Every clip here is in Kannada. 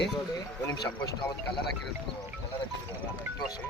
ಒಂದು ನಿಮಿಷ ಫಸ್ಟ್ ಅವತ್ತು ಕಲರ್ ಹಾಕಿರೋದು ಕಲರ್ ಹಾಕಿದ್ರಲ್ಲ ತೋರಿಸು.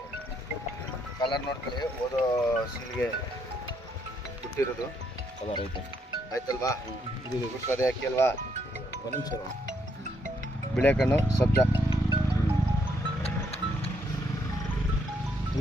ಕಲರ್ ನೋಡ್ಕೊಳ್ಳಿ ಓದೋ ಸೀಲ್ಗೆ ಬಿಟ್ಟಿರೋದು. ಕಲರ್ ಐತೆ. ಆಯ್ತಲ್ವಾ? ಇದು ಬಿಟ್ಟು ಅದೇ ಹಾಕಿ ಅಲ್ವಾ? ಒಂದು ನಿಮಿಷ ಬಿಳೆ ಕಣ್ಣು ಸಬ್ಜ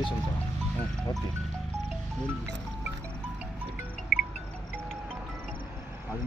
ಸ್ವಲ್ಪ. ಹ್ಞೂ ಓಕೆ.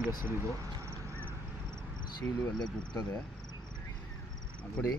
ಹೆಸರು ಇದು. ಸೀಲು ಅಲ್ಲೇ ಗುರ್ತದೆ ಕೊಡಿ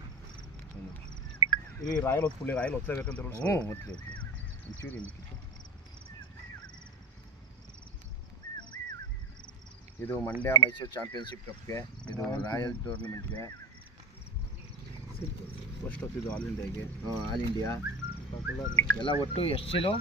ಇಲ್ಲಿ ರಾಯಲ್ ಹೊತ್ತು ಫುಲ್ಲಿ ರಾಯಲ್ ಹೊತ್ತಲೇಬೇಕಂತ ಹ್ಞೂ ಹೊತ್ತಲಿ ಒಂಚೂರು ಹಿಂದಕ್ಕೆ ಇದು ಮಂಡ್ಯ ಮೈಸೂರು ಚಾಂಪಿಯನ್ಶಿಪ್ ಕಪ್ಗೆ ಇದು ರಾಯಲ್ ಟೂರ್ನಮೆಂಟ್ಗೆ. ಫಸ್ಟ್ ಹೊತ್ತಿದ್ದು ಆಲ್ ಇಂಡಿಯಾಗೆ. All India. ಎಲ್ಲ ಒಟ್ಟು ಎಷ್ಟು ಸೀಲು?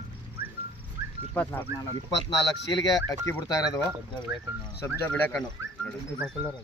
ಇಪ್ಪತ್ನಾಲ್ಕು. ಇಪ್ಪತ್ನಾಲ್ಕು. ಸೀಲ್ಗೆ ಅಕ್ಕಿ ಬಿಡ್ತಾ ಇರೋದು. ಸಬ್ಜಾ ಬಿಳೆ ಕಣ್ಣು.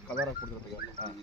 ಕಲರ್ ಹಾಕ್ಬಿಡ್ತಾರೆ. ಹಾಂ.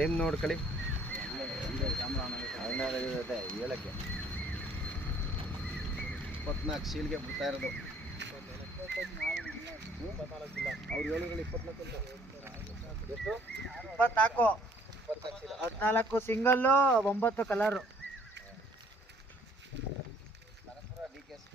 ಟೈಮ್ ನೋಡ್ಕೊಳ್ಳಿ ಏಳಕ್ಕೆ ಇಪ್ಪತ್ನಾಲ್ಕು ಸೀಲ್ಗೆ ಬಿಡ್ತಾ ಇರೋದು. ಅವ್ರು ಹೇಳಿದ್ರು ಇಪ್ಪತ್ನಾಲ್ಕು ಎಷ್ಟು? ಇಪ್ಪತ್ನಾಲ್ಕು. ಹದಿನಾಲ್ಕು ಸಿಂಗಲ್ಲು ಒಂಬತ್ತು colour. D K S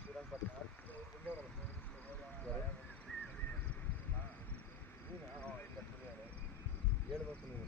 Srirangapatna. ಹೇಳ್ಬೇಕು ನೀವು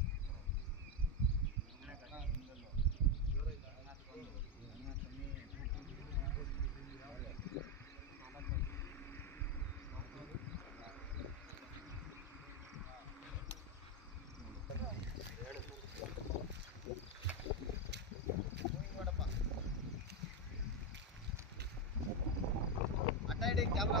ক্যামেরা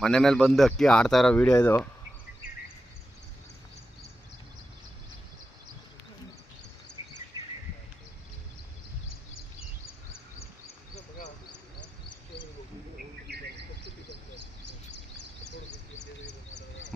ಮನೆ ಮೇಲೆ ಬಂದು ಅಕ್ಕಿ ಆಡ್ತಾ ಇರೋ ವಿಡಿಯೋ ಇದು.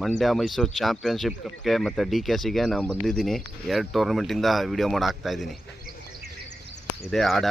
ಮಂಡ್ಯ ಮೈಸೂರು ಚಾಂಪಿಯನ್ಶಿಪ್ ಕಪ್ಗೆ ಮತ್ತು ಡಿ ಕೆ ಸಿಗೆ ನಾನು ಬಂದಿದ್ದೀನಿ. ಎರಡು ಟೂರ್ನಮೆಂಟಿಂದ ವಿಡಿಯೋ ಇದ್ದೀನಿ. ಇದೇ ಆಡ.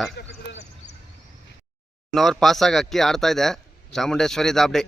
ಒನ್ ಅವರ್ ಪಾಸಾಗಿ ಅಕ್ಕಿ ಆಡ್ತಾ ಇದೆ. ಚಾಮುಂಡೇಶ್ವರಿ ದಾಬ್ಡಿ.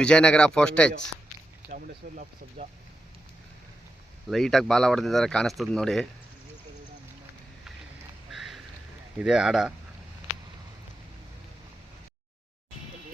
ವಿಜಯನಗರ ಫೋಸ್ಟೇಜ್ ಲೈಟಾಗಿ ಬಾಲ ಹೊಡೆದಿದ್ದಾರೆ, ಕಾಣಿಸ್ತದೆ ನೋಡಿ. ಇದೇ ಆಡ.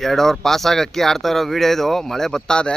ಎರಡು ಅವರ್ ಪಾಸಾಗಿ ಅಕ್ಕಿ ಆಡ್ತಾ ಇರೋ ವೀಡಿಯೋ ಇದು. ಮಳೆ ಬತ್ತಾದೆ.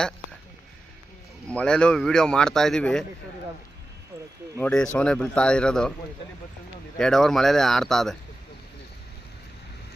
ಮಳೆಯಲ್ಲೂ ವೀಡಿಯೋ ಮಾಡ್ತಾ ಇದ್ದೀವಿ ನೋಡಿ, ಸೋನೆ ಬೀಳ್ತಾ ಇರೋದು. ಎರಡು ಅವರ್ ಮಳೆಲೇ ಆಡ್ತಾ ಇದೆ.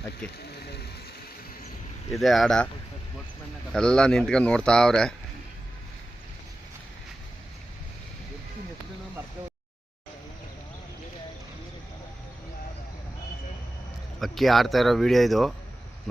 ಅಕ್ಕಿ. ಇದೇ ಆಡ ಎಲ್ಲ ನಿಂತ್ಕೊಂಡು ನೋಡ್ತಾ ಅವ್ರೆ. ಅಕ್ಕಿ ಆಡ್ತಾ ಇರೋ ವಿಡಿಯೋ ಇದು.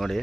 ನೋಡಿ.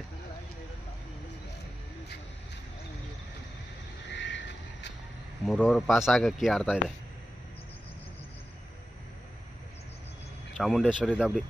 ಮೂರುವರೆ ಪಾಸಾಗಿ ಅಕ್ಕಿ ಆಡ್ತಾ ಇದೆ. ಚಾಮುಂಡೇಶ್ವರಿ ದಾಬ್ಡಿ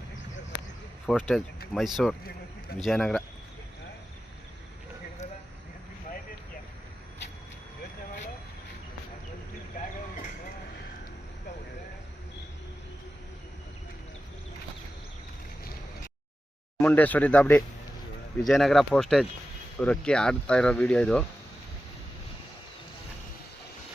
ಫೋರ್ ಸ್ಟೇಜ್ ಮೈಸೂರು, ವಿಜಯನಗರ. ಚಾಮುಂಡೇಶ್ವರಿ ದಬ್ಡಿ, ವಿಜಯನಗರ ಫೋರ್ ಸ್ಟೇಜ್ ಅಕ್ಕಿ ಆಡ್ತಾ ಇರೋ ವಿಡಿಯೋ ಇದು.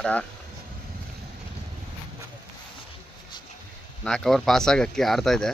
ಆಡ ನಾಲ್ಕು ಅವರ್ ಆಗಿ ಅಕ್ಕಿ ಆಡ್ತಾ ಇದೆ.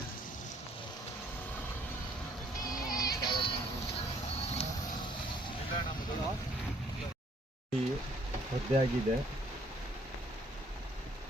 ಒದ್ದೆ ಆಗಿದೆ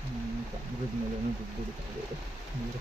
ಹ್ಮ್, ಮೇಲೆ ಬಿದ್ದುಬಿಡ್ತದೆ ನೀರು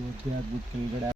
ಒದ್ದೆ ಆಗ್ಬಿಟ್ಟು ಕೆಳಗಡೆ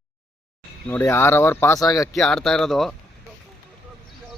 ನೋಡಿ ಆರ್ ಅವರ್ ಪಾಸಾಗಿ ಅಕ್ಕಿ ಆಡ್ತಾ ಇರೋದು.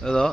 ಇದು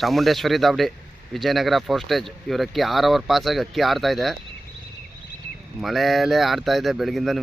ಚಾಮುಂಡೇಶ್ವರಿ ದಾವಡಿ ವಿಜಯನಗರ ಫೋರ್ಸ್ಟೇಜ್ ಇವ್ರ ಅಕ್ಕಿ ಆರು ಅವರ್ ಪಾಸಾಗಿ ಅಕ್ಕಿ ಆಡ್ತಾ ಇದೆ. ಮಳೆಯಲ್ಲೇ ಇದೆ ಬೆಳಗಿಂದನೂ.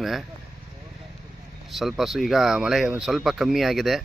ಸ್ವಲ್ಪ ಸು, ಈಗ ಮಳೆ ಒಂದು ಸ್ವಲ್ಪ ಕಮ್ಮಿ ಆಗಿದೆ.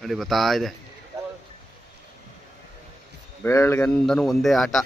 ನೋಡಿ ಬರ್ತಾ ಇದೆ. ಬೆಳಗಿಂದನೂ ಒಂದೇ ಆಟ.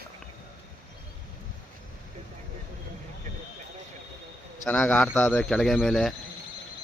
ಚೆನ್ನಾಗಿ ಆಡ್ತಾ ಇದೆ ಕೆಳಗೆ ಮೇಲೆ.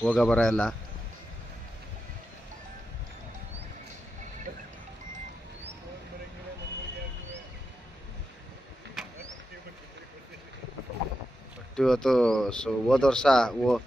ಹೋಗ ಬರ ಎಲ್ಲ. ಇವತ್ತು ಸೊ, ಹೋದ ವರ್ಷ ಓ,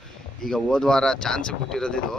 ಈಗ ಹೋದ ವಾರ ಚಾನ್ಸ್ ಬಿಟ್ಟಿರೋದು ಇದು.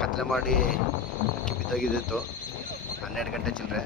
ಕತ್ಲೆ ಮಾಡಿ ಬಿದ್ದೋಗಿದ್ದಿತ್ತು. ಹನ್ನೆರಡು ಗಂಟೆ ಚಿಲ್ಲರೆ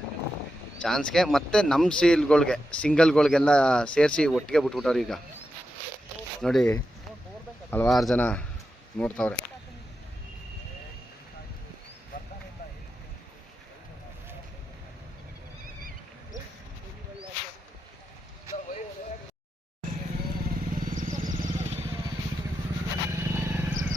ಚಾನ್ಸ್ಗೆ ಮತ್ತೆ ನಮ್ಮ ಸೀಲ್ಗಳಿಗೆ ಸಿಂಗಲ್ಗಳಿಗೆಲ್ಲ ಸೇರಿಸಿ ಒಟ್ಟಿಗೆ ಬಿಟ್ಬಿಟ್ಟವ್ರು ಈಗ. ನೋಡಿ, ಹಲವಾರು ಜನ ನೋಡ್ತಾವ್ರೆ.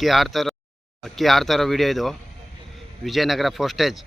ಅಕ್ಕಿ ಆಡ್ತಾ ಇರೋ ಅಕ್ಕಿ ಆಡ್ತಾ ಇರೋ ವಿಡಿಯೋ ಇದು. ವಿಜಯನಗರ ಫೋಸ್ಟೇಜ್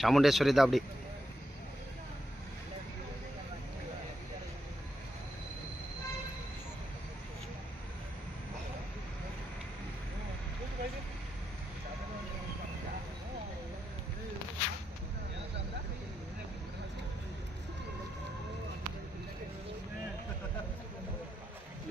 ಚಾಮುಂಡೇಶ್ವರಿ ದಾಬಡಿ.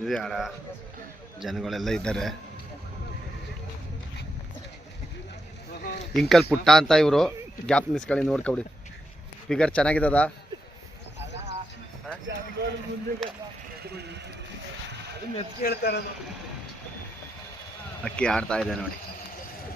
ಇದೆ ಆಡ ಜನಗಳೆಲ್ಲ ಇದ್ದಾರೆ. ಇಂಕಲ್ ಪುಟ್ಟ ಅಂತ ಇವರು. ಗ್ಯಾಪ್ ನಿಸ್ಕೊಳ್ಳಿ, ನೋಡ್ಕೊಬಿಡಿ. ಫಿಗರ್ ಚೆನ್ನಾಗಿದ್ದದ ಅಕ್ಕಿ ಆಡ್ತಾ ಇದೆ ನೋಡಿ.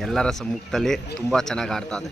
ಎಲ್ಲರ ಸಮ್ಮುಖದಲ್ಲಿ ತುಂಬ ಚೆನ್ನಾಗಿ ಆಡ್ತಾ ಇದೆ.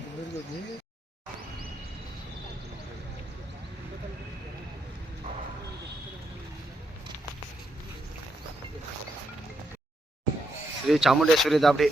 ಶ್ರೀ ಚಾಮುಂಡೇಶ್ವರಿ ದಾಬಡಿ.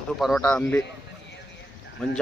ಅದು ಪರೋಟ ಅಂಬಿ. ಮಂಜ,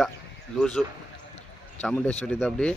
ಲೂಸು, ಚಾಮುಂಡೇಶ್ವರಿ ದಾಬಡಿ,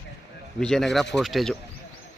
ವಿಜಯನಗರ ಫೋರ್ ಸ್ಟೇಜು.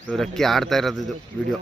ಇವ್ರು ಅಕ್ಕಿ ಆಡ್ತಾ ಇರೋದು ಇದು ವಿಡಿಯೋ.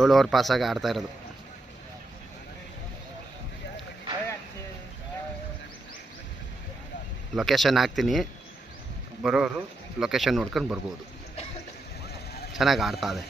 ಏಳು ಓವರ್ ಪಾಸಾಗಿ ಆಡ್ತಾ ಇರೋದು. ಲೊಕೇಶನ್ ಹಾಕ್ತೀನಿ. ಬರೋರು ಲೊಕೇಶನ್ ನೋಡ್ಕೊಂಡು ಬರ್ಬೋದು. ಚೆನ್ನಾಗಿ ಆಡ್ತಾ ಇದೆ.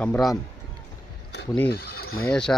ಕಮ್ರಾನ್. ಪುನಿ ಮಹೇಶ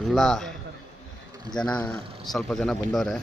ಎಲ್ಲ ಜನ ಸ್ವಲ್ಪ ಜನ ಬಂದವ್ರೆ.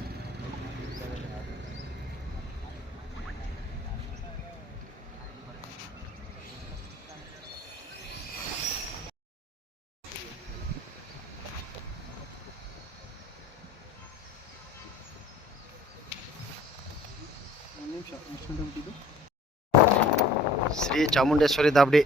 ಶ್ರೀ ಚಾಮುಂಡೇಶ್ವರಿ ದಾಬಡಿ.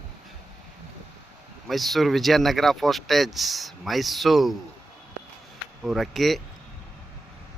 ಮೈಸೂರು ವಿಜಯನಗರ ಫೋಸ್ಟೇಜ್ ಮೈಸೂರು. ಇವ್ರ ಅಕ್ಕಿ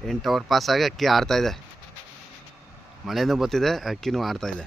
ಎಂಟು ಅವರ್ ಪಾಸಾಗಿ ಅಕ್ಕಿ ಆಡ್ತಾಯಿದೆ ಮಳೆನೂ ಬತ್ತಿದೆ ಅಕ್ಕಿನೂ ಆಡ್ತಾಯಿದೆ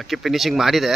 ಅಕ್ಕಿ ಫಿನಿಶಿಂಗ್ ಮಾಡಿದೆ.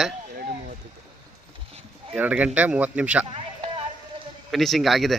ಎರಡು ಗಂಟೆ ಮೂವತ್ತು ನಿಮಿಷ. ಫಿನಿಶಿಂಗ್ ಆಗಿದೆ.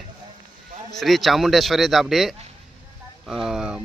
ಶ್ರೀ ಚಾಮುಂಡೇಶ್ವರಿ ದಾಬಡಿ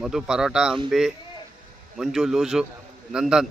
ಮಧು ಪರೋಟ, ಅಂಬಿ, ಮಂಜು, ಲೂಜು, ನಂದನ್.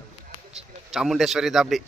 ಚಾಮುಂಡೇಶ್ವರಿ ದಾಬಡಿ,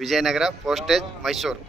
ವಿಜಯನಗರ, ಪೋಸ್ಟೇಜ್, ಮೈಸೂರು.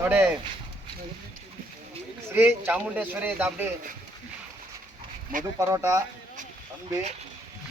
ನೋಡಿ, ಶ್ರೀ ಚಾಮುಂಡೇಶ್ವರಿ ದಾಬ್ಡಿ, ಮಧು ಪರೋಟ ಅಂಬಿ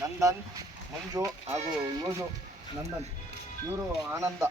ನಂದನ್, ಮಂಜು ಹಾಗೂ ಯೂಜು ನಂದನ್. ಇವರು ಆನಂದ.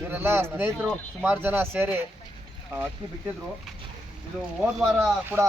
ಇವರೆಲ್ಲ ಸ್ನೇಹಿತರು ಸುಮಾರು ಜನ ಸೇರಿ ಅಕ್ಕಿ ಬಿಟ್ಟಿದ್ರು. ಇದು ಹೋದ್ವಾರ ಕೂಡ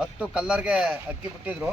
ಹತ್ತು ಕಲ್ಲರ್ಗೆ ಅಕ್ಕಿ ಬಿಟ್ಟಿದ್ರು.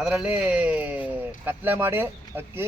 ಅದರಲ್ಲಿ ಕತ್ಲೆ ಮಾಡಿ ಅಕ್ಕಿ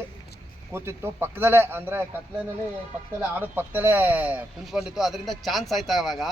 ಕೂತಿತ್ತು. ಪಕ್ಕದಲ್ಲೇ ಅಂದರೆ ಕತ್ಲೆನಲ್ಲಿ ಪಕ್ಕದಲ್ಲೇ ಆಡೋದ್ ಪಕ್ಕದಲ್ಲೇ ಕುಂತ್ಕೊಂಡಿತ್ತು ಅದರಿಂದ ಚಾನ್ಸ್ ಆಯ್ತಾ ಇವಾಗ?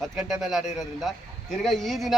ಹತ್ತು ಗಂಟೆ ಮೇಲೆ ಆಡಿರೋದ್ರಿಂದ. ತಿರ್ಗಾ ಈ ದಿನ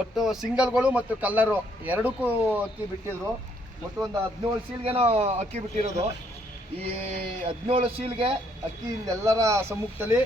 ಒಟ್ಟು ಸಿಂಗಲ್ಗಳು ಮತ್ತು ಕಲ್ಲರು ಎರಡಕ್ಕೂ ಅಕ್ಕಿ ಬಿಟ್ಟಿದ್ರು. ಒಟ್ಟು ಒಂದು ಹದಿನೇಳು ಸೀಲ್ಗೆನೋ ಅಕ್ಕಿ ಬಿಟ್ಟಿರೋದು. ಈ ಹದಿನೇಳು ಸೀಲ್ಗೆ ಅಕ್ಕಿ ಎಲ್ಲರ ಸಮ್ಮುಖದಲ್ಲಿ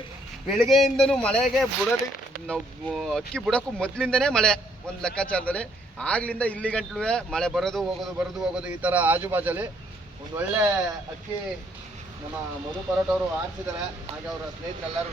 ಬೆಳಗ್ಗೆಯಿಂದನೂ ಮಳೆಗೆ ಬುಡೋದು ನಾವು ಅಕ್ಕಿ ಬಿಡೋಕ್ಕೂ ಮೊದಲಿಂದನೇ ಮಳೆ ಒಂದು ಲೆಕ್ಕಾಚಾರದಲ್ಲಿ. ಆಗ್ಲಿಂದ ಇಲ್ಲಿ ಗಂಟ್ಲು ಮಳೆ ಬರೋದು, ಹೋಗೋದು ಬರೋದು, ಹೋಗೋದು ಈ ಥರ ಆಜು ಬಾಜಲ್ಲಿ ಒಂದು ಒಳ್ಳೆ ಅಕ್ಕಿ ನಮ್ಮ ಮಧು ಪರೋಟವರು ಆರಿಸಿದ್ದಾರೆ. ಹಾಗೆ ಅವರ ಸ್ನೇಹಿತರೆಲ್ಲರೂ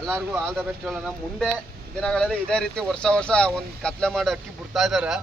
ಎಲ್ಲರಿಗೂ ಆಲ್ ದ ಬೆಸ್ಟ್ ಹೇಳೋಣ. ಮುಂದೆ ದಿನಗಳಲ್ಲಿ ಇದೇ ರೀತಿ ವರ್ಷ ವರ್ಷ ಒಂದು ಕತ್ಲೆ ಮಾಡಿ ಅಕ್ಕಿ ಬಿಡ್ತಾ ಇದ್ದಾರೆ.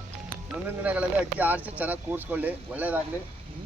ಮುಂದಿನ ದಿನಗಳಲ್ಲಿ ಅಕ್ಕಿ ಆರಿಸಿ ಚೆನ್ನಾಗಿ ಕೂರಿಸ್ಕೊಳ್ಳಿ. ಒಳ್ಳೇದಾಗಲಿ.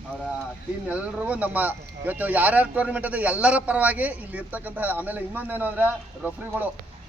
ಅವರ ಟೀಮ್ ಎಲ್ರಿಗೂ ನಮ್ಮ ಇವತ್ತು ಯಾರ್ಯಾರು ಟೂರ್ನಮೆಂಟ್ ಅದ ಎಲ್ಲರ ಪರವಾಗಿ ಇಲ್ಲಿ ಇರ್ತಕ್ಕಂಥ ಆಮೇಲೆ ಇನ್ನೊಂದೇನು ಅಂದರೆ ರಫ್ರಿಗಳು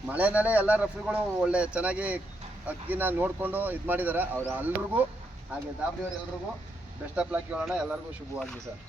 ಮಳೆನಲ್ಲೇ ಎಲ್ಲ ರಫ್ರಿಗಳು ಒಳ್ಳೆ ಚೆನ್ನಾಗಿ ಅಕ್ಕಿನ ನೋಡಿಕೊಂಡು ಇದು ಮಾಡಿದ್ದಾರೆ ಅವ್ರ ಎಲ್ರಿಗೂ, ಹಾಗೆ ದಾಬ್ರಿಯವ್ರ ಎಲ್ರಿಗೂ ಬೆಸ್ಟ್ ಆಫ್ ಲಕ್ ಹೇಳೋಣ ಎಲ್ಲರಿಗೂ ಶುಭವಾಗಲಿ ಸರ್.